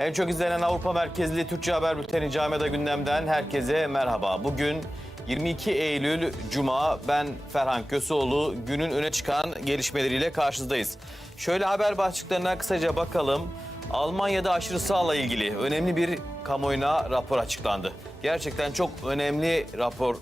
En çok izlenen Avrupa merkezli Türkçe Haber Bülteni Camiada gündemden herkese merhaba. Bugün 22 Eylül Cuma ben Ferhan Köseoğlu günün öne çıkan gelişmeleriyle karşınızdayız. Şöyle haber başlıklarına kısaca bakalım. Almanya'da aşırı sağla ilgili önemli bir kamuoyuna rapor açıklandı. Gerçekten çok önemli rapor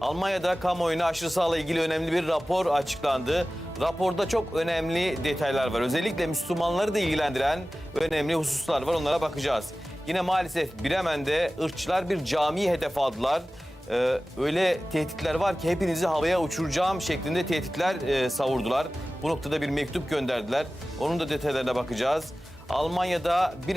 Almanya'da kamuoyuna aşırı sağla ilgili önemli bir rapor açıklandı. Raporda çok önemli detaylar var. Özellikle Müslümanları da ilgilendiren önemli hususlar var. Onlara bakacağız. Yine maalesef Bremen'de ırkçılar bir camiyi hedef aldılar. Ee, öyle tehditler var ki hepinizi havaya uçuracağım şeklinde tehditler e, savurdular. Bu noktada bir mektup gönderdiler. Onun da detaylarına bakacağız. Almanya'da 1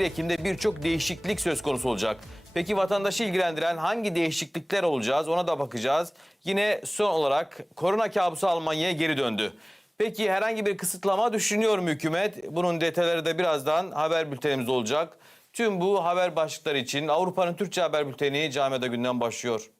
Ekim'de birçok değişiklik söz konusu olacak. Peki vatandaşı ilgilendiren hangi değişiklikler olacağız ona da bakacağız. Yine son olarak korona kabusu Almanya'ya geri döndü. Peki herhangi bir kısıtlama düşünüyor mu hükümet? Bunun detayları da birazdan haber bültenimizde olacak. Tüm bu haber başlıkları için Avrupa'nın Türkçe haber bülteni Camiada Günden başlıyor.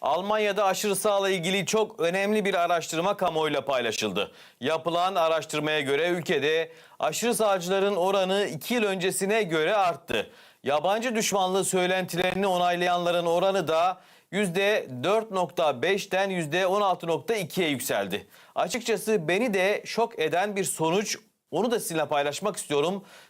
Almanya'da aşırı sağla ilgili çok önemli bir araştırma kamuoyuyla paylaşıldı. Yapılan araştırmaya göre ülkede aşırı sağcıların oranı 2 yıl öncesine göre arttı. Yabancı düşmanlığı söylentilerini onaylayanların oranı da %4.5'ten %16.2'ye yükseldi. Açıkçası beni de şok eden bir sonuç onu da sizinle paylaşmak istiyorum.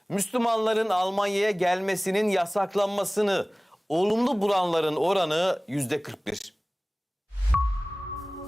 Müslümanların Almanya'ya gelmesinin yasaklanmasını olumlu bulanların oranı %41.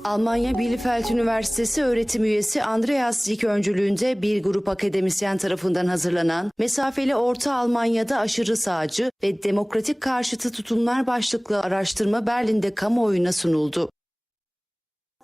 Almanya Bielefeld Üniversitesi öğretim üyesi Andreas Zick öncülüğünde bir grup akademisyen tarafından hazırlanan Mesafeli Orta Almanya'da aşırı sağcı ve demokratik karşıtı tutumlar başlıklı araştırma Berlin'de kamuoyuna sunuldu.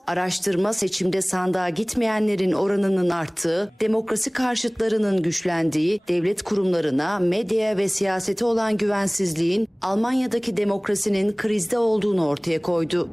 Araştırma seçimde sandığa gitmeyenlerin oranının arttığı, demokrasi karşıtlarının güçlendiği, devlet kurumlarına, medyaya ve siyasete olan güvensizliğin Almanya'daki demokrasinin krizde olduğunu ortaya koydu.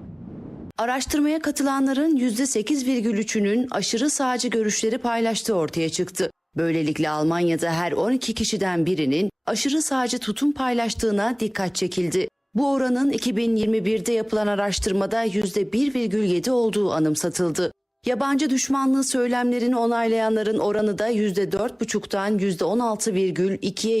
Araştırmaya katılanların %8,3'ünün aşırı sağcı görüşleri paylaştığı ortaya çıktı. Böylelikle Almanya'da her 12 kişiden birinin aşırı sağcı tutum paylaştığına dikkat çekildi. Bu oranın 2021'de yapılan araştırmada %1,7 olduğu anımsatıldı. Yabancı düşmanlığı söylemlerini onaylayanların oranı da %4,5'tan %16,2'ye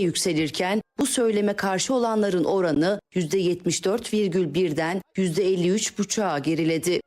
yükselirken bu söyleme karşı olanların oranı %74,1'den %53,5'a geriledi.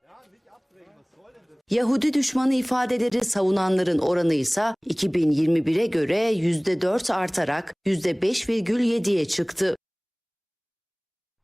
Yahudi düşmanı ifadeleri savunanların oranı ise 2021'e göre %4 artarak %5,7'ye çıktı.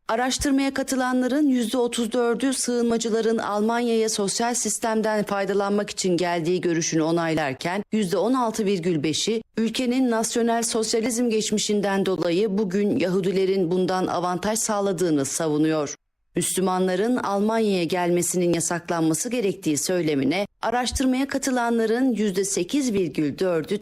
Araştırmaya katılanların %34'ü sığınmacıların Almanya'ya sosyal sistemden faydalanmak için geldiği görüşünü onaylarken %16,5'i ülkenin nasyonel sosyalizm geçmişinden dolayı bugün Yahudilerin bundan avantaj sağladığını savunuyor. Müslümanların Almanya'ya gelmesinin yasaklanması gerektiği söylemine araştırmaya katılanların %8,4'ü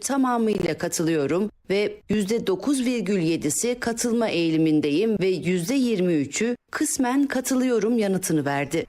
tamamıyla katılıyorum ve %9,7'si katılma eğilimindeyim ve %23'ü kısmen katılıyorum yanıtını verdi.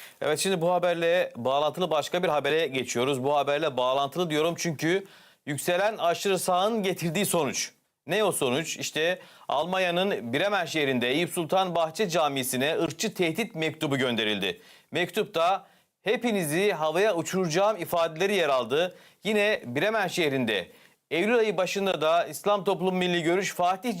Evet şimdi bu haberle bağlantılı başka bir habere geçiyoruz. Bu haberle bağlantılı diyorum çünkü yükselen aşırı sağın getirdiği sonuç. Ne o sonuç? İşte Almanya'nın Bremen şehrinde Eyüp Sultan Bahçe Camisi'ne ırkçı tehdit mektubu gönderildi. Mektupta hepinizi havaya uçuracağım ifadeleri yer aldı. Yine Bremen şehrinde Eylül ayı başında da İslam Toplum Milli Görüş Fatih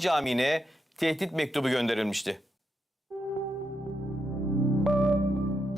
Camii'ne tehdit mektubu gönderilmişti.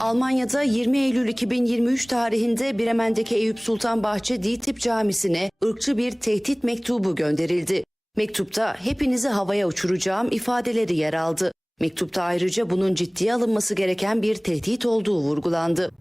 Almanya'da 20 Eylül 2023 tarihinde Bremen'deki Eyüp Sultan Bahçe Ditip Camisi'ne ırkçı bir tehdit mektubu gönderildi. Mektupta hepinizi havaya uçuracağım ifadeleri yer aldı. Mektupta ayrıca bunun ciddiye alınması gereken bir tehdit olduğu vurgulandı.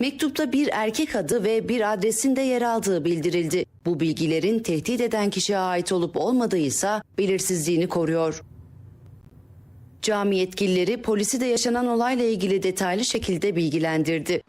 Mektupta bir erkek adı ve bir adresin de yer aldığı bildirildi. Bu bilgilerin tehdit eden kişiye ait olup olmadığı ise belirsizliğini koruyor. Cami yetkilileri polisi de yaşanan olayla ilgili detaylı şekilde bilgilendirdi.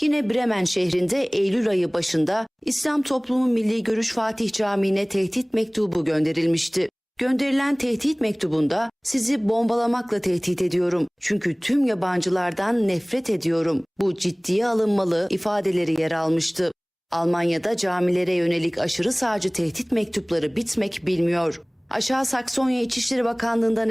Yine Bremen şehrinde Eylül ayı başında İslam Toplumu Milli Görüş Fatih Camii'ne tehdit mektubu gönderilmişti. Gönderilen tehdit mektubunda sizi bombalamakla tehdit ediyorum. Çünkü tüm yabancılardan nefret ediyorum. Bu ciddiye alınmalı ifadeleri yer almıştı. Almanya'da camilere yönelik aşırı sağcı tehdit mektupları bitmek bilmiyor. Aşağı Saksonya İçişleri Bakanlığı'ndan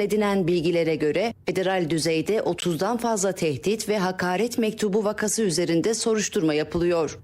edinen bilgilere göre federal düzeyde 30'dan fazla tehdit ve hakaret mektubu vakası üzerinde soruşturma yapılıyor.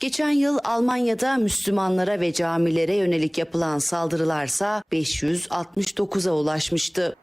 Geçen yıl Almanya'da Müslümanlara ve camilere yönelik yapılan saldırılarsa 569'a ulaşmıştı.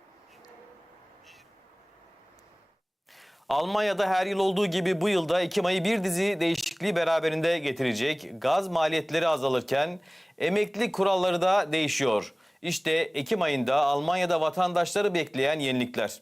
Almanya'da her yıl olduğu gibi bu yılda Ekim ayı bir dizi değişikliği beraberinde getirecek. Gaz maliyetleri azalırken emeklilik kuralları da değişiyor. İşte Ekim ayında Almanya'da vatandaşları bekleyen yenilikler.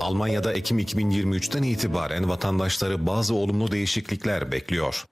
Almanya'da Ekim 2023'ten itibaren vatandaşları bazı olumlu değişiklikler bekliyor.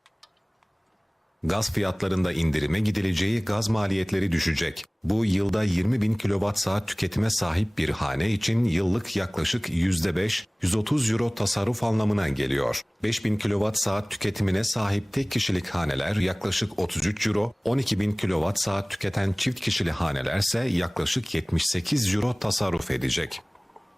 Gaz fiyatlarında indirime gidileceği gaz maliyetleri düşecek. Bu yılda 20 bin kilowatt saat tüketime sahip bir hane için yıllık yaklaşık %5, 130 euro tasarruf anlamına geliyor. 5000 kilowatt saat tüketimine sahip tek kişilik haneler yaklaşık 33 euro, 12 bin kilowatt saat tüketen çift kişili hanelerse yaklaşık 78 euro tasarruf edecek.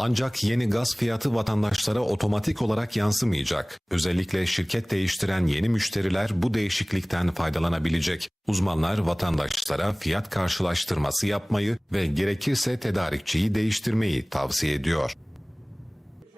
Ancak yeni gaz fiyatı vatandaşlara otomatik olarak yansımayacak. Özellikle şirket değiştiren yeni müşteriler bu değişiklikten faydalanabilecek. Uzmanlar vatandaşlara fiyat karşılaştırması yapmayı ve gerekirse tedarikçiyi değiştirmeyi tavsiye ediyor.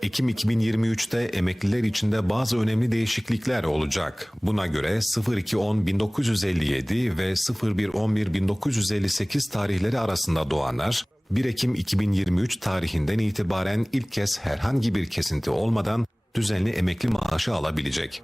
Ekim 2023'te emekliler içinde bazı önemli değişiklikler olacak. Buna göre 0210-1957 ve 0111-1958 tarihleri arasında doğanlar 1 Ekim 2023 tarihinden itibaren ilk kez herhangi bir kesinti olmadan düzenli emekli maaşı alabilecek.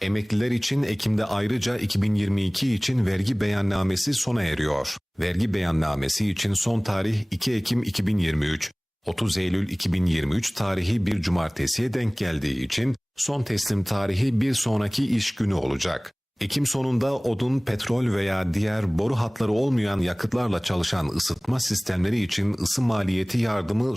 Emekliler için Ekim'de ayrıca 2022 için vergi beyannamesi sona eriyor. Vergi beyannamesi için son tarih 2 Ekim 2023. 30 Eylül 2023 tarihi bir cumartesiye denk geldiği için son teslim tarihi bir sonraki iş günü olacak. Ekim sonunda odun, petrol veya diğer boru hatları olmayan yakıtlarla çalışan ısıtma sistemleri için ısı maliyeti yardımı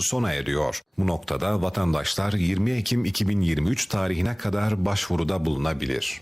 sona eriyor. Bu noktada vatandaşlar 20 Ekim 2023 tarihine kadar başvuruda bulunabilir.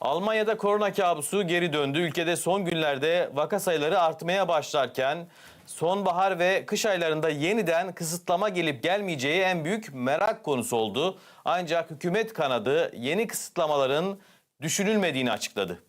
Almanya'da korona kabusu geri döndü. Ülkede son günlerde vaka sayıları artmaya başlarken sonbahar ve kış aylarında yeniden kısıtlama gelip gelmeyeceği en büyük merak konusu oldu. Ancak hükümet kanadı yeni kısıtlamaların düşünülmediğini açıkladı.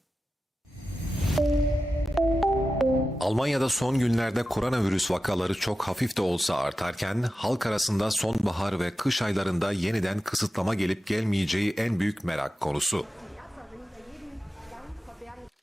Almanya'da son günlerde koronavirüs vakaları çok hafif de olsa artarken halk arasında sonbahar ve kış aylarında yeniden kısıtlama gelip gelmeyeceği en büyük merak konusu.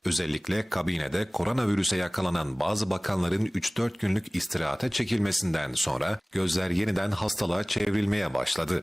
Özellikle kabinede koronavirüse yakalanan bazı bakanların 3-4 günlük istirahate çekilmesinden sonra gözler yeniden hastalığa çevrilmeye başladı.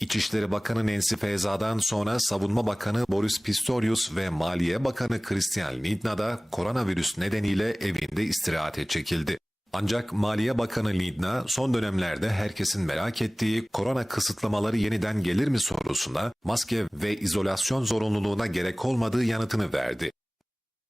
İçişleri Bakanı Nancy Faesa'dan sonra Savunma Bakanı Boris Pistorius ve Maliye Bakanı Christian Lindner da koronavirüs nedeniyle evinde istirahate çekildi. Ancak Maliye Bakanı Lindner son dönemlerde herkesin merak ettiği korona kısıtlamaları yeniden gelir mi sorusuna maske ve izolasyon zorunluluğuna gerek olmadığı yanıtını verdi.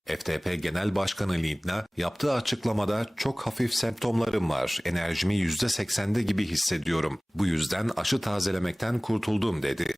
FDP Genel Başkanı Lindner yaptığı açıklamada çok hafif semptomlarım var, enerjimi %80'de gibi hissediyorum. Bu yüzden aşı tazelemekten kurtuldum dedi.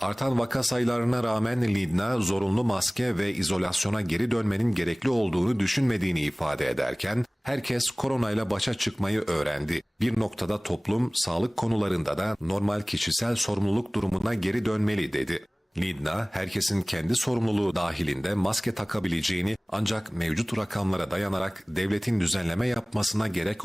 Artan vaka sayılarına rağmen Lindner zorunlu maske ve izolasyona geri dönmenin gerekli olduğunu düşünmediğini ifade ederken herkes koronayla başa çıkmayı öğrendi. Bir noktada toplum sağlık konularında da normal kişisel sorumluluk durumuna geri dönmeli dedi. Lindner, herkesin kendi sorumluluğu dahilinde maske takabileceğini ancak mevcut rakamlara dayanarak devletin düzenleme yapmasına gerek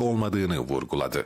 olmadığını vurguladı.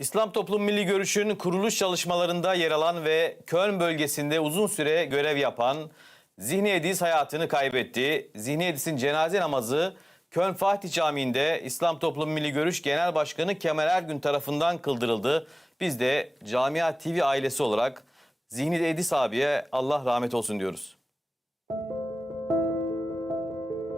İslam Toplum Milli Görüş'ün kuruluş çalışmalarında yer alan ve Köln bölgesinde uzun süre görev yapan Zihni Ediz hayatını kaybetti. Zihni Ediz'in cenaze namazı Köln Fatih Camii'nde İslam Toplum Milli Görüş Genel Başkanı Kemal Ergün tarafından kıldırıldı. Biz de Camia TV ailesi olarak Zihni Ediz abiye Allah rahmet olsun diyoruz.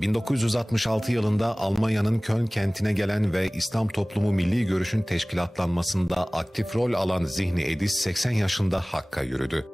1966 yılında Almanya'nın Köln kentine gelen ve İslam Toplumu Milli Görüş'ün teşkilatlanmasında aktif rol alan Zihni Edis 80 yaşında Hakk'a yürüdü.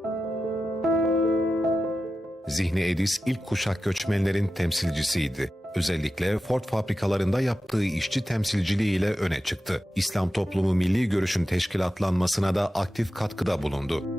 Zihni Edis ilk kuşak göçmenlerin temsilcisiydi. Özellikle Ford fabrikalarında yaptığı işçi temsilciliğiyle öne çıktı. İslam Toplumu Milli Görüş'ün teşkilatlanmasına da aktif katkıda bulundu.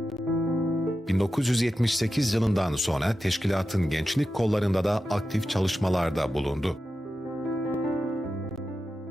1978 yılından sonra teşkilatın gençlik kollarında da aktif çalışmalarda bulundu.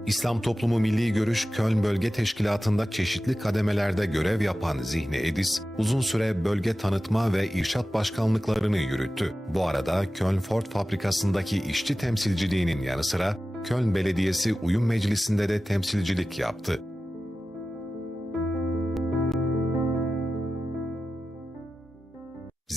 İslam Toplumu Milli Görüş Köln Bölge Teşkilatı'nda çeşitli kademelerde görev yapan Zihni Edis, uzun süre bölge tanıtma ve irşat başkanlıklarını yürüttü. Bu arada Köln Ford fabrikasındaki işçi temsilciliğinin yanı sıra Köln Belediyesi Uyum Meclisi'nde de temsilcilik yaptı.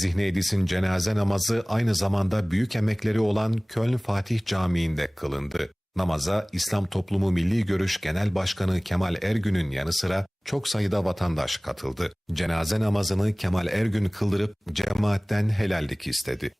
Zihni Edis'in cenaze namazı aynı zamanda büyük emekleri olan Köln Fatih Camii'nde kılındı. Namaza İslam Toplumu Milli Görüş Genel Başkanı Kemal Ergün'ün yanı sıra çok sayıda vatandaş katıldı. Cenaze namazını Kemal Ergün kıldırıp cemaatten helallik istedi.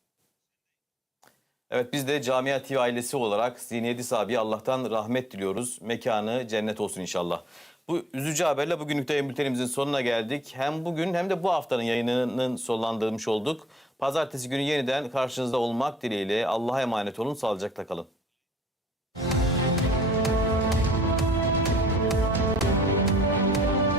Evet biz de Camia TV ailesi olarak Zihni Edis abi Allah'tan rahmet diliyoruz. Mekanı cennet olsun inşallah. Bu üzücü haberle bugünlük de bültenimizin sonuna geldik. Hem bugün hem de bu haftanın yayınının sonlandırmış olduk. Pazartesi günü yeniden karşınızda olmak dileğiyle Allah'a emanet olun, sağlıcakla kalın.